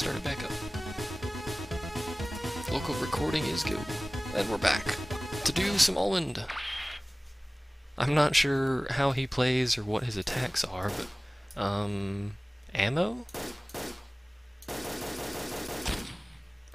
start it back up. Local recording is good. And we're back to do some Almond. I'm not sure how he plays or what his attacks are, but, um, ammo?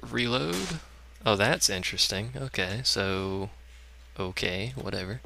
Reload? Oh, that's interesting. Okay, so, okay, whatever.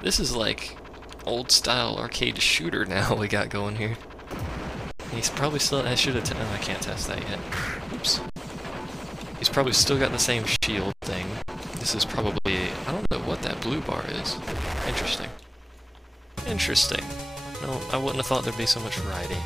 This is like old style arcade shooter now we got going here. He's probably still, I should have, oh, I can't test that yet. Oops. He's probably still got the same shield thing. This is probably, I don't know what that blue bar is. Interesting. Interesting. No, I wouldn't have thought there'd be so much variety.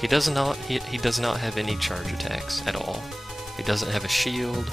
He does not, he, he does not have any charge attacks at all. He doesn't have a shield.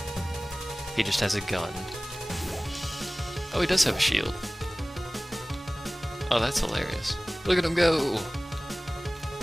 He just has a gun. Oh, he does have a shield. Oh, that's hilarious. Look at him go!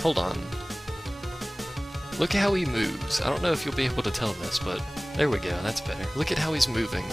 Hold on. Look at how he moves. I don't know if you'll be able to tell this, but there we go, that's better. Look at how he's moving.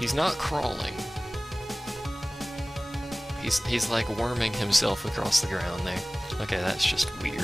He's not crawling. He's, he's like worming himself across the ground there. Okay, that's just weird.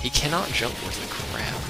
He cannot jump worth a crap.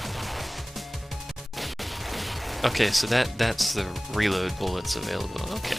Okay, so that that's the reload bullets available. Okay.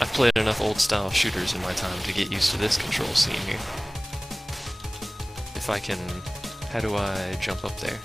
I've played enough old-style shooters in my time to get used to this control scheme here. I can... How do I jump up there?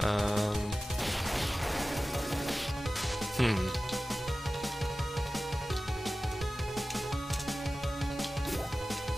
Um... Hmm.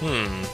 Hmm.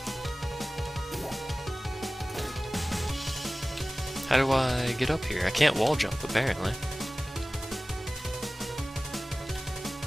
How do I get up here? I can't wall jump, apparently.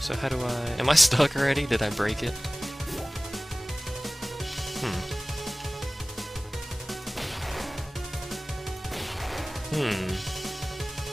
So how do I... Am I stuck already? Did I break it? Hmm.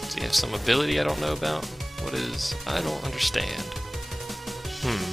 Does he have some ability I don't know about? What is... I don't understand. Hmm.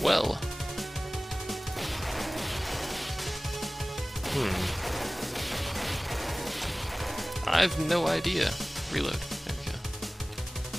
Well. Hmm. I've no idea. Reload. There we go.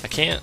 I can't...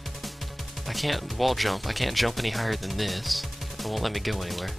I can't wall jump. I can't jump any higher than this. It won't let me go anywhere.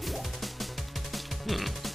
Hmm.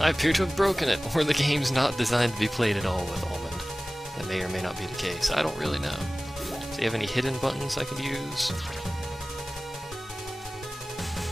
I appear to have broken it, or the game's not designed to be played at all with Almond. That may or may not be the case. I don't really know. Do you have any hidden buttons I could use?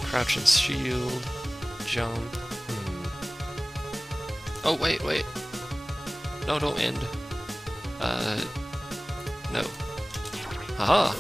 Crouch and shield. Jump. Hmm. Oh, wait, wait. No, don't end. Uh, no. Haha!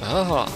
Haha!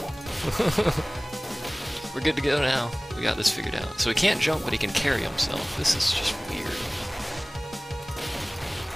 We're good to go now. We got this figured out. So he can't jump, but he can carry himself. This is just weird.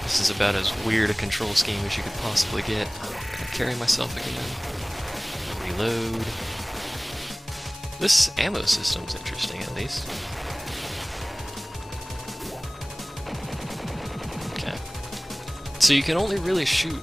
This is about as weird a control scheme as you could possibly get. Can I carry myself again? Reload. This ammo system's interesting, at least. Okay. So you can only really shoot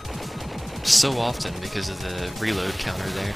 so often because of the reload counter there.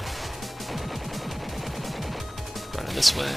This way.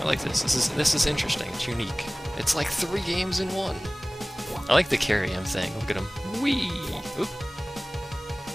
I like this. This is this is interesting. It's unique. It's like three games in one. I like the carry him thing. Look at him. Whee! Oop.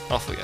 Off we go.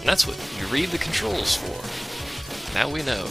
And that's what you read the controls for. Now we know.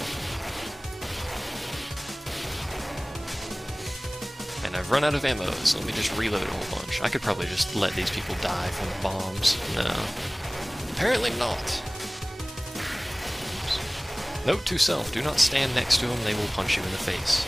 And I've run out of ammo, so let me just reload a whole bunch. I could probably just let these people die from the bombs. No. Apparently not. Note to self, do not stand next to them, they will punch you in the face.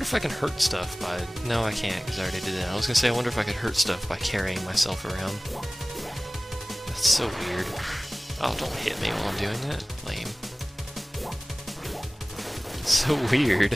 wonder if I can hurt stuff by... No, I can't, because I already did that. I was gonna say, I wonder if I could hurt stuff by carrying myself around. That's so weird. Oh, don't hit me while I'm doing that. Lame. so weird.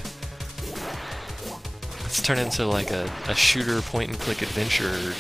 Let's turn into like a, a shooter point-and-click adventure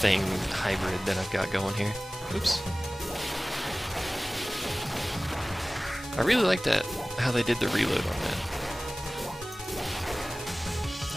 thing hybrid that I've got going here. Oops. I really like that, how they did the reload on that.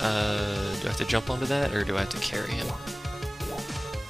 Uh, do I have to jump onto that, or do I have to carry him?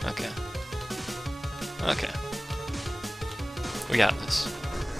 Okay. Okay. We got this.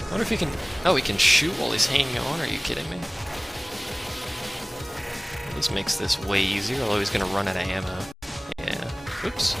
I wonder if he can... Oh, he can shoot while he's hanging on? Are you kidding me? This makes this way easier, although he's gonna run out of ammo. Yeah. Oops.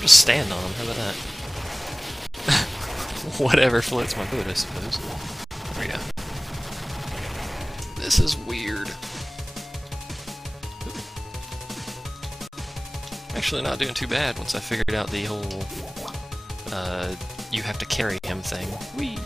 I'll just stand on him, how about that? Whatever floats my boat, I suppose. There we go. This is weird. Actually not doing too bad once I figured out the whole, uh, you have to carry him thing. Whee!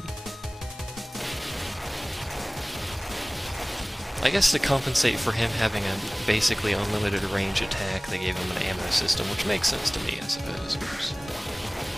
I guess to compensate for him having a basically unlimited range attack, they gave him an ammo system, which makes sense to me, I suppose. Oops.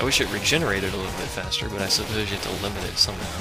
I wish it regenerated a little bit faster, but I suppose you have to limit it somehow.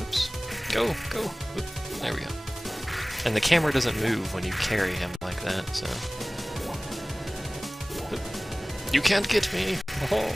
Oops. Go, go. Oop. There we go. And the camera doesn't move when you carry him like that, so... You can't get me! Oh.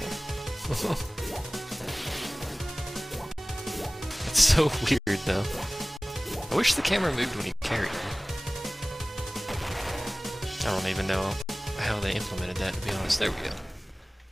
it's so weird, though. I wish the camera moved when he carried it. I don't even know how they implemented that, to be honest. There we go.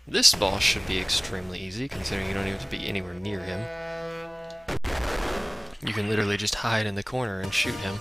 This boss should be extremely easy, considering you don't even have to be anywhere near him. You can literally just hide in the corner and shoot him.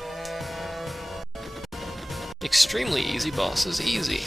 Extremely easy bosses, easy.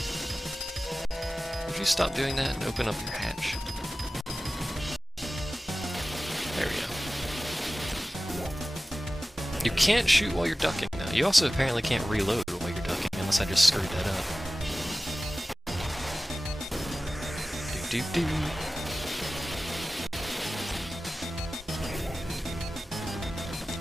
Would you stop doing that and open up your hatch? There we go. You can't shoot while you're ducking, though. You also apparently can't reload while you're ducking, unless I just screwed that up. Do do do.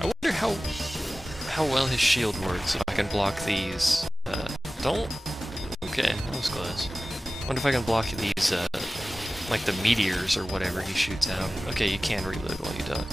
I wonder how how well his shield works if I can block these. Uh, don't. Okay, that was close. wonder if I can block these, uh, like the meteors or whatever he shoots out. Okay, you can reload while you duck.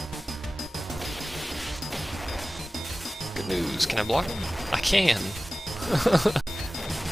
News. Can I block him? I can.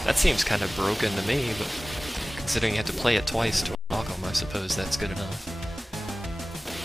that seems kind of broken to me, but considering you have to play it twice to unlock them, I suppose that's good enough.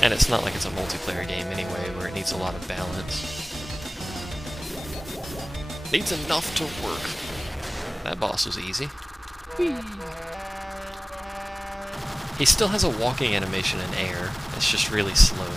And it's not like it's a multiplayer game anyway, where it needs a lot of balance. Needs enough to work. That boss was easy. Whee. He still has a walking animation in air, it's just really slow.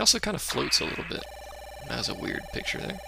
He also kind of floats a little bit. That was a weird picture there.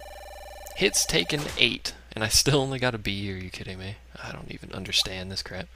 Hits taken 8, and I still only got a B, are you kidding me? I don't even understand this crap.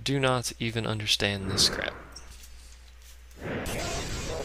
Do not even understand this crap.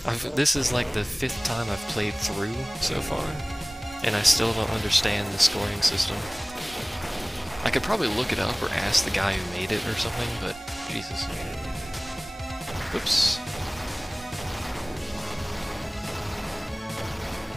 I've, this is like the fifth time I've played through so far, and I still don't understand the scoring system. I could probably look it up or ask the guy who made it or something, but Jesus. Whoops.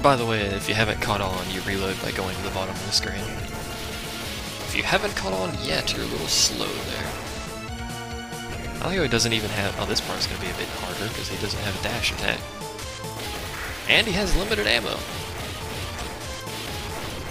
By the way, if you haven't caught on, you reload by going to the bottom of the screen. If you haven't caught on yet, you're a little slow there. I like how he doesn't even have... Oh, this part's going to be a bit harder, because he doesn't have a dash attack. And he has limited ammo.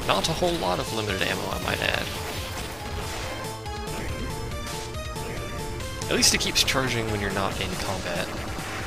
Not a whole lot of limited ammo, I might add. At least he keeps charging when you're not in combat.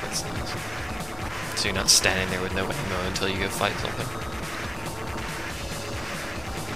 That's nice. So you're not standing there with no ammo until you go fight something.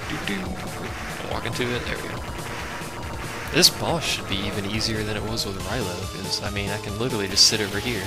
Do -do. Walk into it, there we go. This boss should be even easier than it was with Rilo, because, I mean, I can literally just sit over here.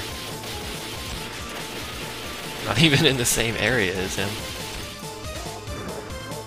Not even in the same area as him.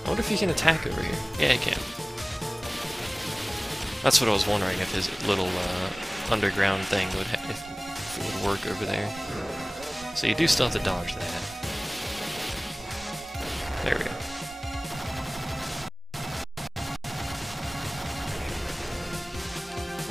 I wonder if he can attack over here. Yeah, he can. That's what I was wondering, if his little uh, underground thing would if, would work over there. So you do still have to dodge that. There we go.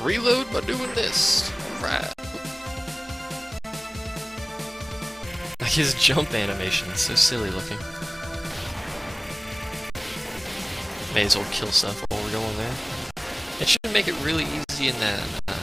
Reload by doing this. Right. Like his jump animation is so silly looking. May as well kill stuff while we're going there. It should make it really easy in that uh,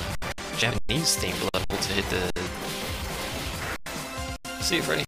Japanese themed level to hit the See you, Freddy.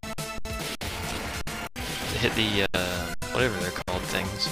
To hit the, uh, whatever they're called things.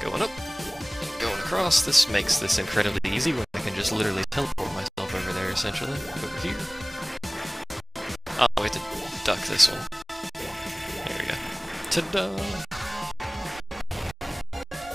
Going up, going across. This makes this incredibly easy where I can just literally teleport myself over there, essentially. Over here. Oh, we have to duck this one. There we go. Ta-da!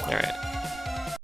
Alright.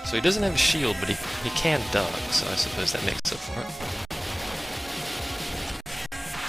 So he doesn't have a shield, but he, he can duck, so I suppose that makes up for it.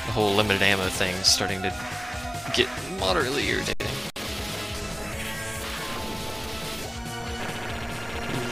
The whole limited ammo thing's starting to get moderately irritating.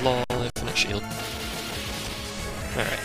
Lol, infinite shield. Alright.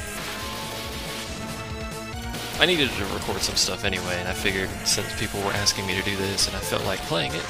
I needed to record some stuff anyway, and I figured since people were asking me to do this and I felt like playing it,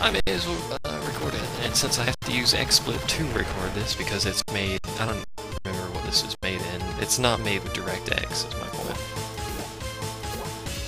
I may as well uh, record it. And since I have to use XSplit to record this because it's made, I don't remember what this is made in, it's not made with DirectX, is my point.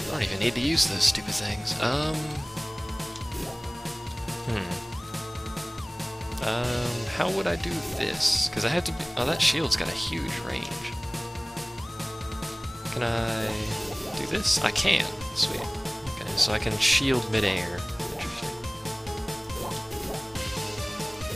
I don't even need to use those stupid things. Um... Hmm. Um, how would I do this? Because I have to. Oh, that shield's got a huge range. Can I do this? I can. Sweet. Okay, so I can shield midair.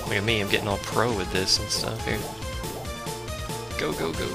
Look at me, I'm getting all pro with this and stuff here. Go, go, go.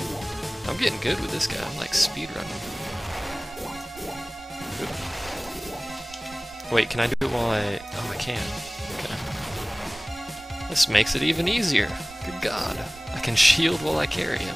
I'm getting good with this guy. I'm like speedrunning. Wait, can I do it while I... Oh, I can. Okay. This makes it even easier. Good god. I can shield while I carry him.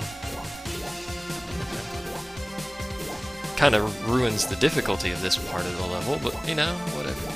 kind of ruins the difficulty of this part of the level, but you know, whatever.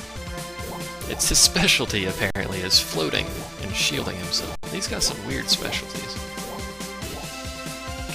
It's his specialty, apparently, is floating shielding himself. He's got some weird specialties.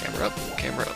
Camera up, camera up.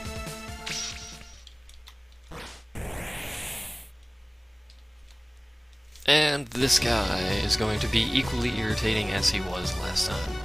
And this guy is going to be equally irritating as he was last time.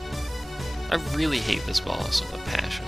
I really hate this boss with a passion.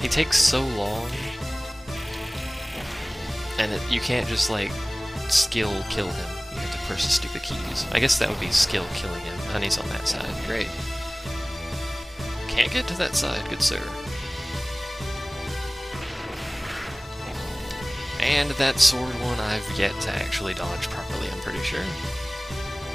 He takes so long and it, you can't just, like, skill kill him. You have to press the stupid keys. I guess that would be skill killing him. Honey's on that side. Great. Can't get to that side, good sir. And that sword one I've yet to actually dodge properly, I'm pretty sure.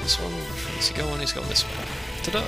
This one, where's he going? He's going this way. Ta-da!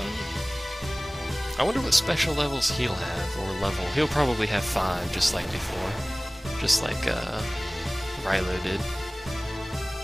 I wonder what special levels he'll have, or level. He'll probably have five, just like before. Just like, uh, Rilo did.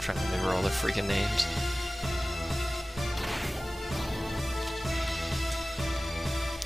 Trying to remember all the freaking names.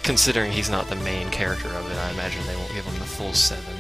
Considering he's not the main character of it, I imagine they won't give him the full seven.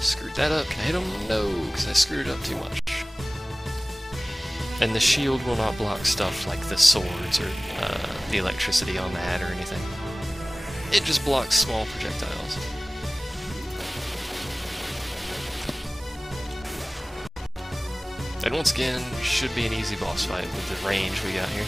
Screwed that up. Can I hit him? No, because I screwed it up too much. And the shield will not block stuff like the swords or uh, the electricity on that or anything. It just blocks small projectiles. And once again, should be an easy boss fight with the range we got here.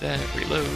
Then reload.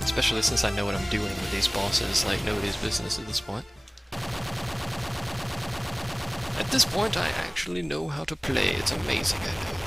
Especially since I know what I'm doing with these bosses like nobody's business at this point. At this point, I actually know how to play. It's amazing, I know.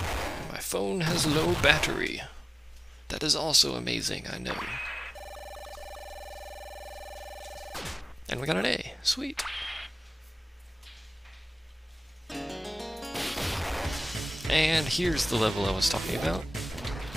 My phone has low battery. That is also amazing, I know. And we got an A. Sweet. And here's the level I was talking about.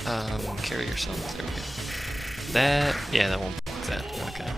Um, carry yourself. There we go. That, yeah, that won't that. Okay.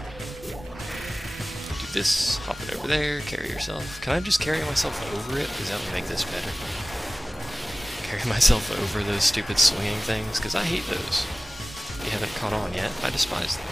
Do this, hop it over there, carry yourself. Can I just carry myself over it? Because that would make this better. Carry myself over those stupid swinging things, because I hate those. If you haven't caught on yet, I despise them.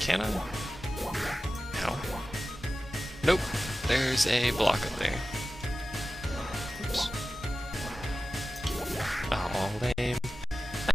Can I? How? Nope. There's a block up there. Lame.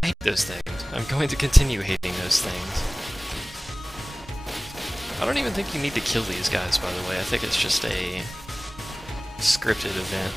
I hate those things. I'm going to continue hating those things. I don't even think you need to kill these guys, by the way. I think it's just a scripted event.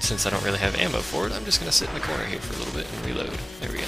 Since I don't really have ammo for it, I'm just going to sit in the corner here for a little bit and reload. There we go.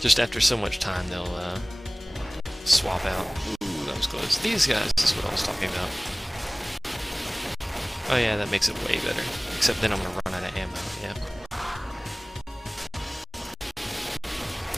Just after so much time, they'll uh, swap out. Ooh, that was close. These guys is what I was talking about. Oh yeah, that makes it way better. Except then I'm gonna run out of ammo, yeah.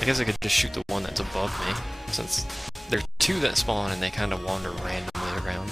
I guess I could just shoot the one that's above me, since there's two that spawn and they kind of wander randomly around.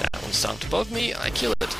That one stopped above me, I kill it.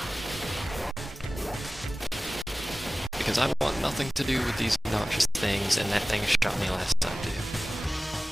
Because I want nothing to do with these obnoxious things, and that thing shot me last time too.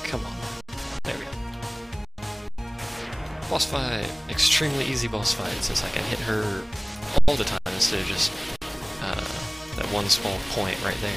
Come on. Boss fight. Extremely easy boss fight, since I can hit her all the time instead of just uh, that one small point right there.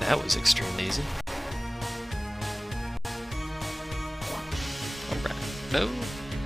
that was extremely easy. Alright. No?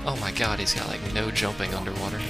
Oh my god, he's got like no jumping underwater.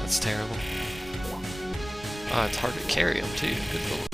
That's terrible. Oh, it's hard to carry him too, good lord.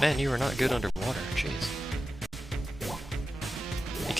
Man, you are not good underwater, jeez.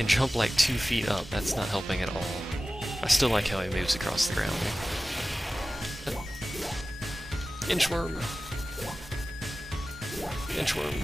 Can jump like two feet up, that's not helping at all. I still like how he moves across the ground. Inchworm! Inchworm.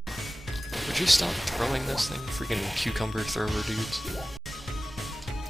Would you stop throwing this thing? Freaking cucumber thrower dudes.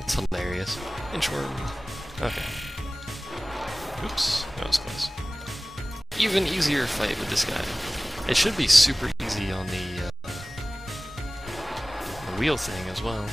It's hilarious. Inchworm. Okay. Oops, that was close. Even easier fight with this guy. It should be super easy on the wheel thing as well.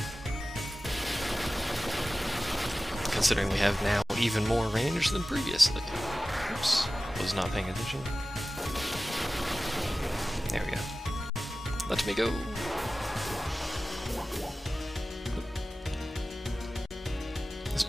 Considering we have now even more range than previously. Oops, was not paying attention. There we go. Let me go.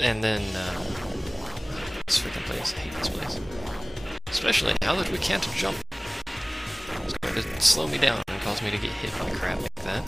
And then, uh, this freaking place, I hate this place. Especially now that we can't jump. It's going to slow me down and cause me to get hit by crap like that.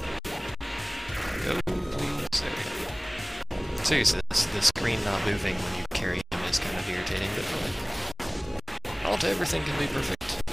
Seriously, this, the screen not moving when you carry him is kind of irritating, but not everything can be perfect.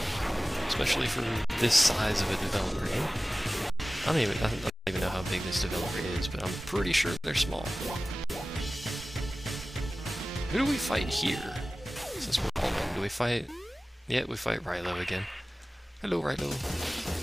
Especially for this size of a developer. I don't even I don't even know how big this developer is, but I'm pretty sure they're small. Who do we fight here? Since we're all in, do we fight yeah, we fight Rilo again. Hello, Rilo.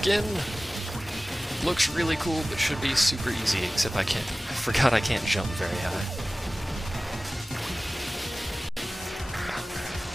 Again, looks really cool, but should be super easy, except I can't, I forgot I can't jump very high.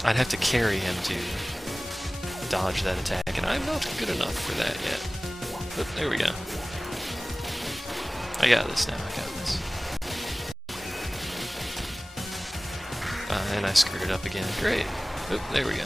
I'd have to carry him to dodge that attack, and I'm not good enough for that yet. But there we go. I got this now, I got this. Uh, and I screwed it up again. Great. Oop, there we go.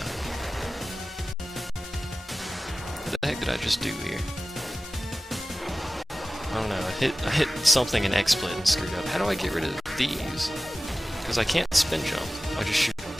What the heck did I just do here? I don't know. I hit I hit something in XSplit and screwed up. How do I get rid of these? Because I can't spin jump. I just shoot. them.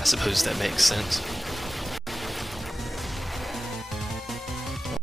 I suppose that makes sense.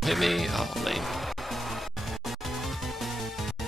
Hit me. Oh, lame.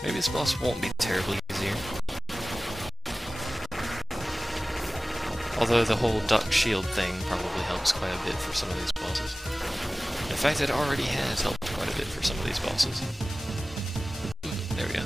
Maybe this boss won't be terribly easier. Although the whole duck shield thing probably helps quite a bit for some of these bosses. In fact, it already has helped quite a bit for some of these bosses. Hmm, there we go.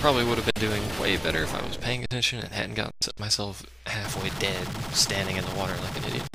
Probably would have been doing way better if I was paying attention and hadn't gotten myself halfway dead standing in the water like an idiot.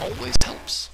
Always helps.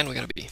And we got a B.